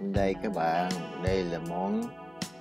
đây các bạn đây là món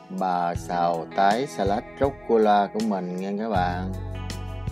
bà xào tái salad rucola của mình nha các bạn.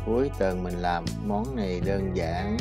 Cuối tuần mình làm món này đơn giản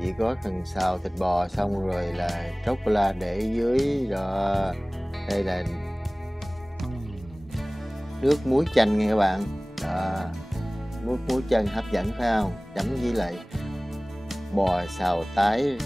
chỉ có cần xào thịt bò xong rồi là rucola để dưới rồi đây là nước muối chanh nha các bạn. Đó muối muối chanh hấp dẫn phải không? Chấm với lại bò xào tái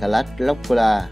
salad rucola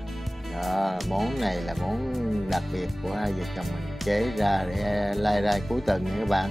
đó, món này là món đặc biệt của hai vợ chồng mình chế ra để lai ra cuối tuần nha các bạn.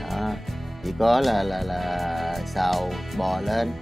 Đó chỉ có là là là xào bò lên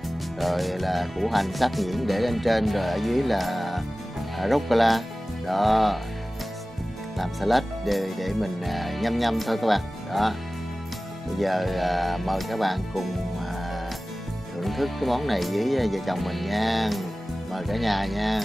rồi là củ hành sắc nhuyễn để lên trên rồi ở dưới là à, rucola đó làm salad để để mình à, nhâm nhâm thôi các bạn. Đó bây giờ à, mời các bạn cùng à, thưởng thức cái món này với vợ chồng mình nha. Mời cả nhà nha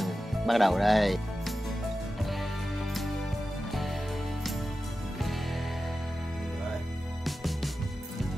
bắt đầu đây.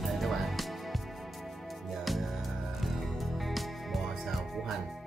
Đây các bạn. Giờ ờ, bò xào củ hành.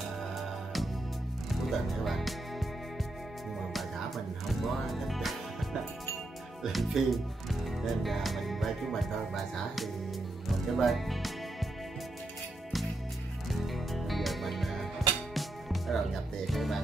Ờ, cuối tuần bạn. Nhưng mà bà xã mình không có lên phim. Nên là mình quay chúng mình thôi. Bà xã thì ngồi kế bên. Tiền các bạn.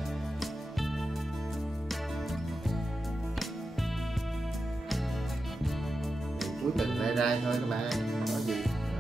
Thì cuối tuần lại đây thôi các bạn. Có gì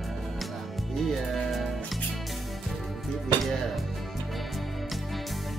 à, làm tí à, tiếp tí bia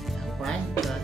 nhậu khoái thôi.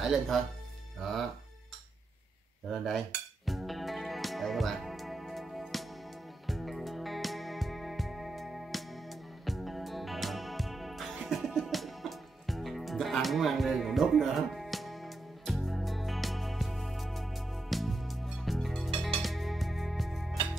Nhuyễn lên thôi. Đó. Cho lên đây. Đây các bạn. Đó. ăn cũng ăn lên còn đốt nữa.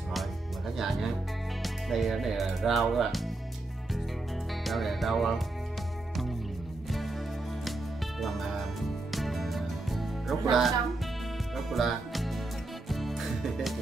Rồi, mình cả nhà nha. Đây, cái này là rau các bạn. Rau này là rau không? Sống rucola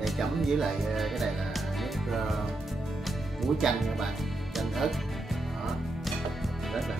để chấm với lại ờ, cái này là nước uh, muối chanh nha bạn. Chanh ớt. Đó. Rất là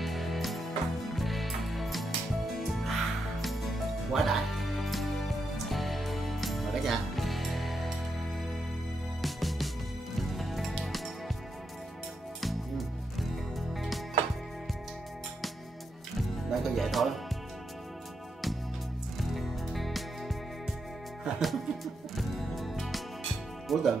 cuối tuần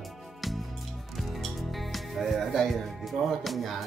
thì ở đây chỉ có trong nhà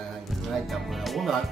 hai chồng là uống thôi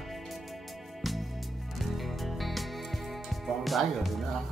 con cái rồi thì nó ở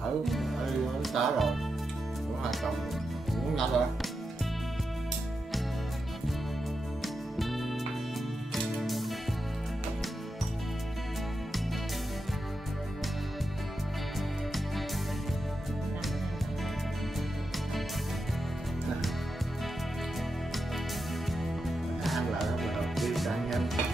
ở, ở xã rồi. Cũng hai chồng uống nhau thôi.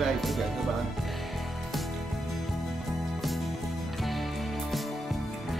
Đây sẽ vậy các bạn.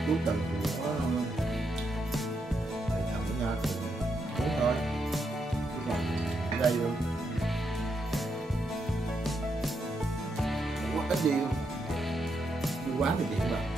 Cuối tuần thì có thầy thằng của nhau thì đúng thôi. Chứ còn đây luôn. Không có ít gì luôn đi quán thì chị các bạn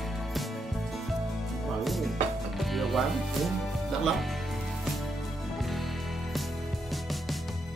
mà uống thì đi ra quán uống đắt lắm.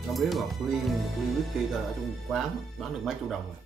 Không biết một ly một ly whisky ở trong quán bán được mấy chục đồng rồi.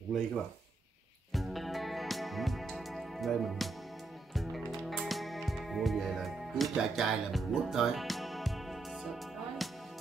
Một ly các bạn. Ừ. đây mình mua về là cứ chai chai là mình quất thôi.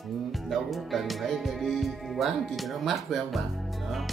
Ừ, đâu có cần phải đi quán chi cho nó mát phải không bạn? Đó.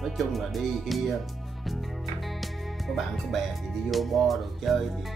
Nói chung là đi khi ờ, có bạn có bè thì đi vô bo đồ chơi thì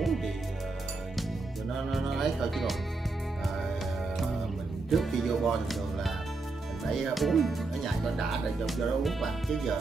uống thì uh, cho nó nó, nó ấy thôi chứ còn trước khi vô bo thường là mình phải à, uống ở nhà cho đã rồi cho cho nó uống vào chứ giờ.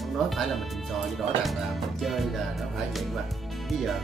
Không nói phải là mình sò chứ rõ ràng là mình chơi là nó phải vậy mà bây giờ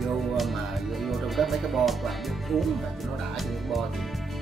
vô à, mà vô, vô trong cái mấy cái bo và bạn uống mà cho nó đã cho cái bo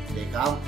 thì vậy không?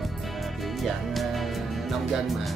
Mình à, dạng à, nông dân mà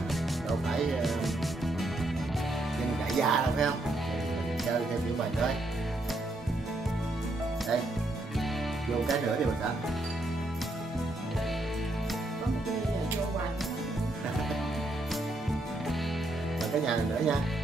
đâu phải dân đại gia đâu phải không? Chơi theo kiểu mình thôi đây vô cái nữa đi mình hoài? Và cái nhà này nữa nha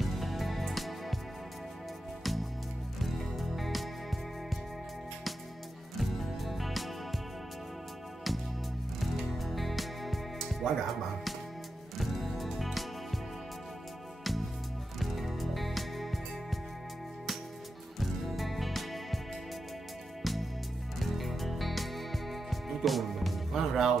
chung là mình có ăn rau.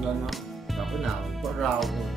Nên nó gặp cái nào có rau luôn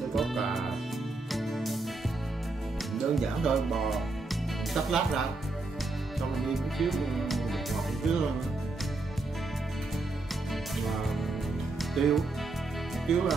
sẽ có cả đơn giản thôi, bò sắp lát ra. Xong rồi đi một xíu bột ngọt một xíu mà tiêu một xíu là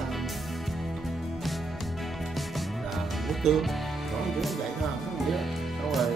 là nước tương. Có một xíu vậy thôi không có gì đó rồi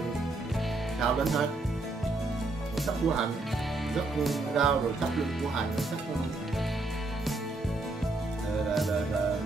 xào lên thôi sắc của hành rất rau rồi sắc lưng của hành rồi của rồi, rồi, rồi, rồi,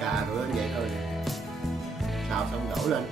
cà rồi vậy thôi. Xào xong đổ lên.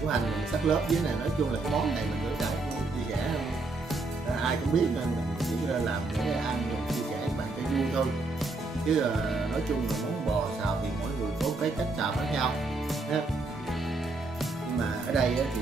Củ hành mình sắc lớp dưới này nói chung là cái món này mình cũng đã chia sẻ không ờ, ai cũng biết nên mình chỉ ờ, làm để ăn rồi chia sẻ với bạn cho vui thôi. Chứ là nói chung là món bò xào thì mỗi người có cái cách xào khác nhau nhưng mà ở đây thì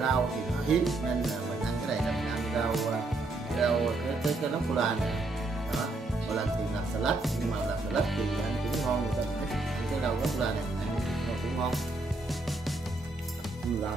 rau thì nó hiếm nên là mình ăn cái này là mình ăn rau ờ, rau cái cái, cái lóc cola này đó gọi là thì làm salad nhưng mà làm salad thì ăn cũng ngon người ta thích ăn cái rau lóc cola này ăn cũng ngon. Làm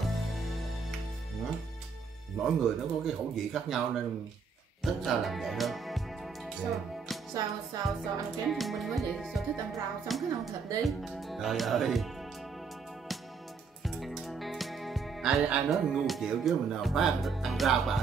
đó. mỗi người nó có cái khẩu vị khác nhau nên thích sao làm vậy thôi. Sao sao sao sao ăn kém thông minh quá vậy? Sao thích ăn rau sống cái ăn thịt đi? Trời ơi ai ai nói ngu chịu chứ mình nào phá ăn, ăn rau bà.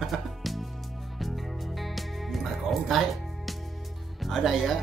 Nhưng mà khổ cái ở đây á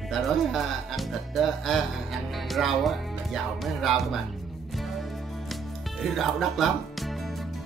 người ta nói à, ăn thịt á à, ăn rau á là giàu mấy ăn rau các bạn thì rau đắt lắm.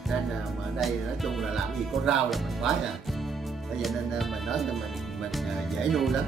Nên là mà ở đây nói chung là làm gì có rau là mình khoái à. Bây giờ nên à, mình nói là mình mình à, dễ nuôi lắm.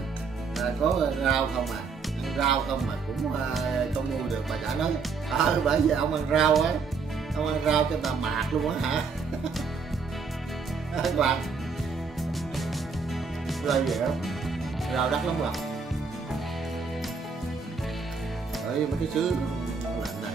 À, có rau không à? Ăn rau không mà cũng à, không nuôi được bà xã nói. Ờ bởi vì ông ăn rau á ông ăn rau cho ta mạt luôn á hả? Các bạn rau gì không rau đắt lắm bạn. ở mấy cái xứ lạnh này.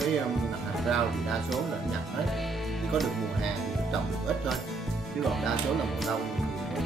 Thì những cái mặt hàng rau thì đa số là nhập hết. Chỉ có được mùa hè thì nó trồng được ít thôi. Chứ còn đa số là mùa đông thì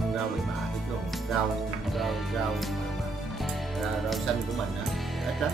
ăn rau bậy bạ chứ còn rau rau rau mà, mà rau, rau xanh của mình á ít lắm.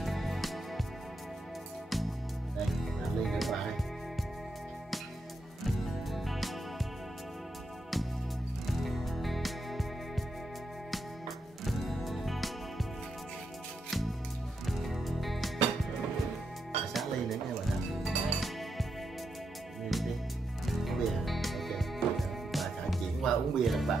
Bạn?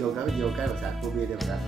Vô cái vô cái mà sạc cô bia đi mà sạc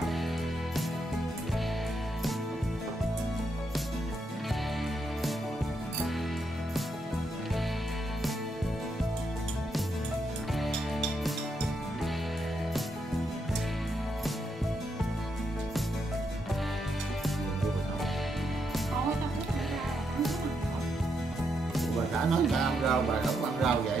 rau, bà không ăn rau vậy.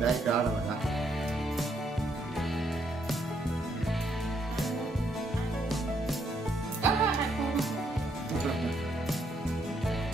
Đây cho nè mình ăn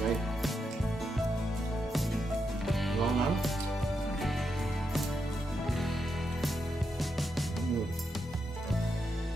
đây. Ngon lắm.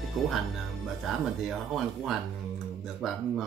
Cái củ hành à, bà xã mình thì không ăn củ hành được bà nhưng mà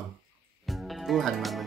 củ hành mà mình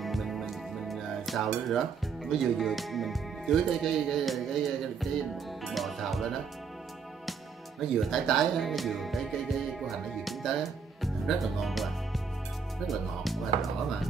xào lên rồi đó. Nó vừa vừa mình tưới cái cái cái cái cái, cái, bò xào lên đó. Nó vừa tái tái á, nó vừa cái cái cái củ hành nó vừa chín tới á. rất là ngon các bạn rất là ngọt của hành đỏ mà.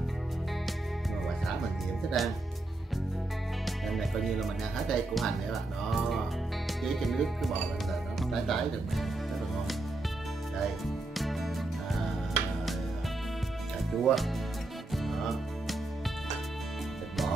Mà bà xã mình thì cũng thích ăn. Nên này coi như là mình ăn hết đây củ hành này các bạn đó chế cái nước cái bò lên là nó tái tái được rất là ngon. Đây. À, cà chua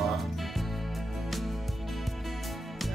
thịt bò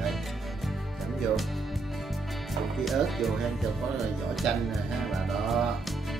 đây chấm vô. Một ớt vô ha cho có là vỏ chanh nè ha và đó.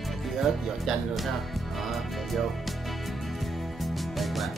Một ớt vỏ chanh luôn ha. Đó để vô. Đây các bạn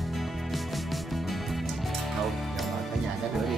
không cho cả nhà cái nữa đi.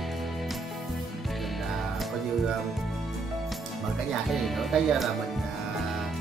Mình à, coi như um, mà mời cả nhà cái gì nữa. Cái à, là mình à,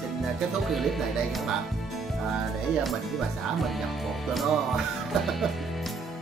xin à, kết thúc clip này đây các bạn. À, để à, mình với bà xã mình nhập cuộc cho nó.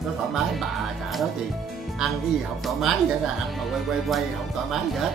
nó thoải mái bà xã đó thì ăn cái gì không thoải mái vậy là ăn mà quay quay quay không thoải mái gì hết.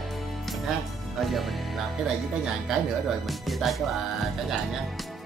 Ha bây giờ mình làm cái này với cả nhà một cái nữa rồi mình chia tay các bà cả nhà nha.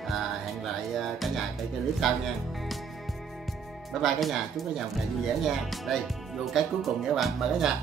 À, hẹn lại à, cả nhà cái clip sau nha. Bye bye cả nhà chúc cả nhà một ngày vui vẻ nha. Đây vô cái cuối cùng nha các bạn mời cả nhà.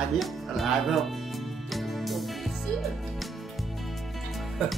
Ai biết? Là ai phải không?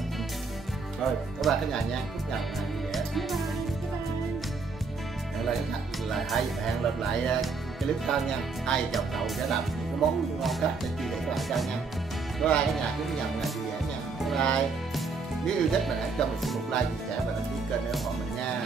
Rồi các bạn cả nhà nha chúc nhà ngày vui vẻ lại là hai hẹn gặp lại clip sau nha. Hai chồng cậu sẽ làm những cái món ngon khác để chia sẻ các bạn sau nha. Bye bye cả nhà. Nhà một ngày vui vẻ nha? Bye bye. Nếu yêu thích mình hãy cho mình xin một like chia sẻ và đăng ký kênh để ủng hộ mình nha.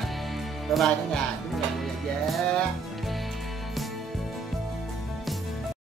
Bye bye cả nhà. Chúc nhà vui vẻ